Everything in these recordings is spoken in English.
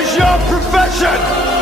is your profession?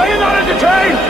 Are you not entertained?